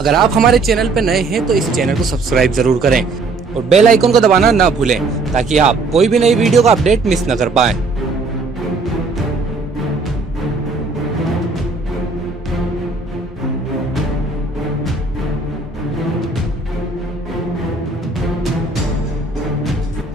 अगर आप हमारे चैनल पर नए हैं तो इस चैनल को सब्सक्राइब ज़रूर करें और बेल आइकन को दबाना ना भूलें, ताकि आप कोई भी नई वीडियो का अपडेट मिस न कर पाए।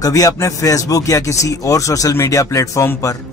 कभी आपने फेसबुक या किसी और सोशल मीडिया प्लेटफॉर्म पर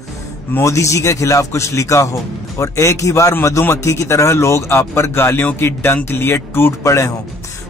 मोदी जी के खिलाफ कुछ लिखा हो और एक ही बार मधुमक्खी की तरह लोग आप पर गालियों की डंक लिए टूट पड़े हों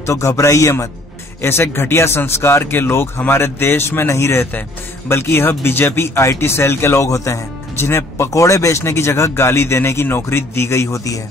तो घबराइए मत। ऐसे घटिया संस्कार के लोग हमारे देश में नहीं रहते, बल्कि यह बीजेपी आईटी सेल के लोग होते हैं, जिन्हें पकोड़े बेचने की जगह गाली देने की नौकरी दी गई होती है।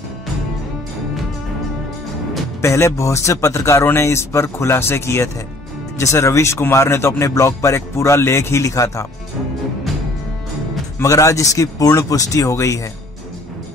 पहले बहुत से पत्रकारों ने इस पर खुलासे किए थे, जैसे रविश कुमार ने तो अपने ब्लॉग पर एक पूरा लेख ही लिखा था। मगर आज इसकी पूर्ण पुष्टि हो गई है।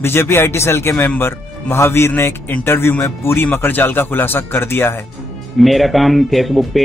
बीजेपी आईटी सेल के मेंबर महावीर ने एक इंटरव्यू में पूरी मकर जाल का खुलासा कर दिया है। मेरा काम फेसबुक पे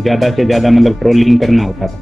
ज़्यादा से ज़्यादा मतलब ट्रोलिंग करना होता था।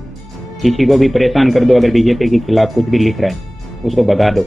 किसी को भी परेशान कर दो अगर बीजेपी के खिलाफ कुछ भी लिख रहा है उसको भगा दो।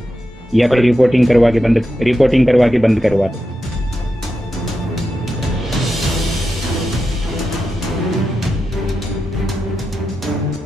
या फिर रिपोर्टिंग करवा के बंद रिपोर्टिंग करवा के बंद करवा दो।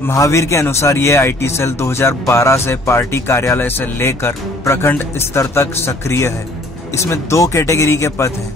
महावीर के अनुसार ये आईटी सेल 2012 से पार्टी कार्यालय से लेकर प्रखंड स्तर तक सक्रिय है। इसमें दो कैटेगरी के पद हैं।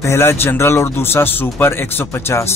पहला जनरल और दूसरा सुपर 150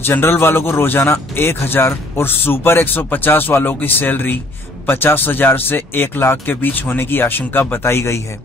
जनरल वालों को रोज़ाना 1000 और सुपर 150 वालों की सैलरी पचास हज़ार से एक लाख के बीच होने की आशंका बताई गई है।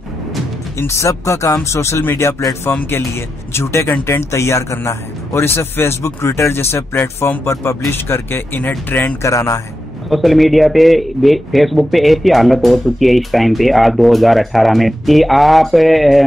इन सब का काम सोशल मीडिया प्लेटफॉर्म के लिए झूठे कंटेंट तैयार करना है। और इसे फेसबुक ट्विटर जैसे प्लेटफॉर्म पर पब्लिश करके इन्हें ट्रेंड कराना है। सोशल मीडिया पे फेसबुक पे ऐसी हालत हो चुकी है इस टाइम पे आज 2018 में कि आप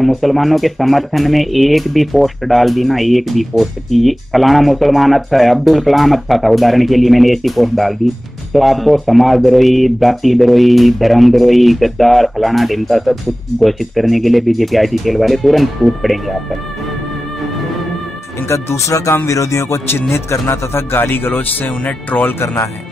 मुसलमानों के समर्थन में एक भी पोस्ट डाल दी ना एक भी पोस्ट की। फलाना मुसलमान अच्छा है अब्दुल कलाम अच्छा था उदाहरण के लिए मैंने ऐसी पोस्ट डाल दी। तो आपको समाज द्रोही जाति द्रोही धर्म द्रोही गद्दार फलाना ढिमका सब कुछ घोषित करने के लिए बीजेपी आई टी सेल वाले तुरंत टूट पड़ेंगे आप पर। इनका दूसरा काम विरोधियों को चिन्हित करना तथा गाली गलौज से उन्हें ट्रोल करना है,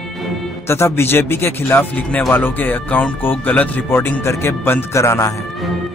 तथा बीजेपी के खिलाफ लिखने वालों के अकाउंट को गलत रिपोर्टिंग करके बंद कराना है।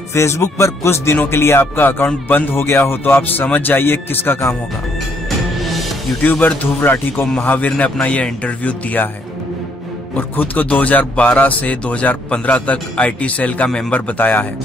फेसबुक पर कुछ दिनों के लिए आपका अकाउंट बंद हो गया हो तो आप समझ जाइए किसका काम होगा। यूट्यूबर ध्रुव राठी को महावीर ने अपना यह इंटरव्यू दिया है और खुद को 2012 से 2015 तक आईटी सेल का मेंबर बताया है।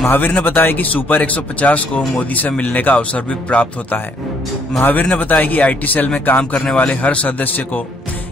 महावीर ने बताया कि सुपर 150 को मोदी से मिलने का अवसर भी प्राप्त होता है। महावीर ने बताया कि आईटी सेल में काम करने वाले हर सदस्य को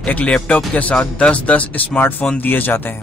एक लैपटॉप के साथ 10-10 स्मार्टफ़ोन दिए जाते हैं।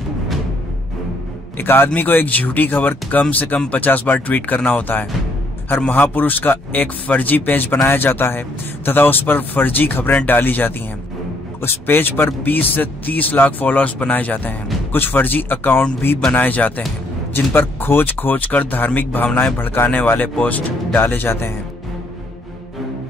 एक आदमी को एक झूठी खबर कम से कम 50 बार ट्वीट करना होता है। हर महापुरुष का एक फर्जी पेज बनाया जाता है तथा उस पर फर्जी खबरें डाली जाती हैं। उस पेज पर 20 से 30 लाख फॉलोअर्स बनाए जाते हैं। कुछ फर्जी अकाउंट भी बनाए जाते हैं। जिन पर खोज खोज कर धार्मिक भावनाएँ भड़काने वाले पोस्ट डाले जाते हैं।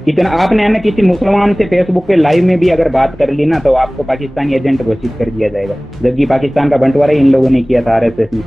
इतना आपने ना किसी मुसलमान से फेसबुक पे लाइव में भी अगर बात कर ली ना तो आपको पाकिस्तानी एजेंट घोषित कर दिया जाएगा। जबकि पाकिस्तान का बंटवारा इन लोगों ने किया था आर एस में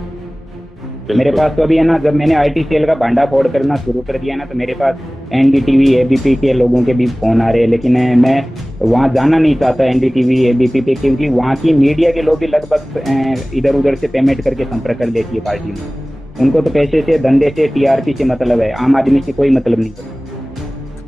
मेरे पास तो अभी है ना जब मैंने आईटी सेल का भांडा फोड़ करना शुरू कर दिया ना तो मेरे पास एनडीटीवी एबीपी के लोगों के भी फ़ोन आ रहे हैं। लेकिन मैं वहाँ जाना नहीं चाहता एनडीटीवी एबीपी पे क्योंकि वहाँ की मीडिया के लोग भी लगभग इधर उधर से पेमेंट करके संपर्क कर लेती है पार्टी में। उनको तो पैसे से धंधे से टीआरपी से मतलब है। आम आदमी से कोई मतलब नहीं।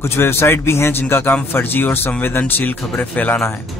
कुछ वेबसाइट भी हैं जिनका काम फर्जी और संवेदनशील खबरें फैलाना है।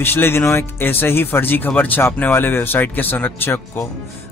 पिछले दिनों एक ऐसे ही फर्जी खबर छापने वाले वेबसाइट के संरक्षक को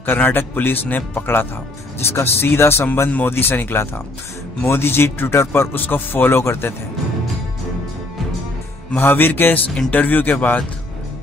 कर्नाटक पुलिस ने पकड़ा था, जिसका सीधा संबंध मोदी से निकला था। मोदी जी ट्विटर पर उसको फॉलो करते थे। महावीर के इस इंटरव्यू के बाद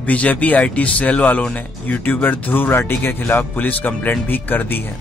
बीजेपी आईटी सेल वालों ने यूट्यूबर ध्रुव राठी के खिलाफ पुलिस कंप्लेंट भी कर दी है।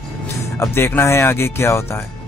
अब देखना है आगे क्या होता है।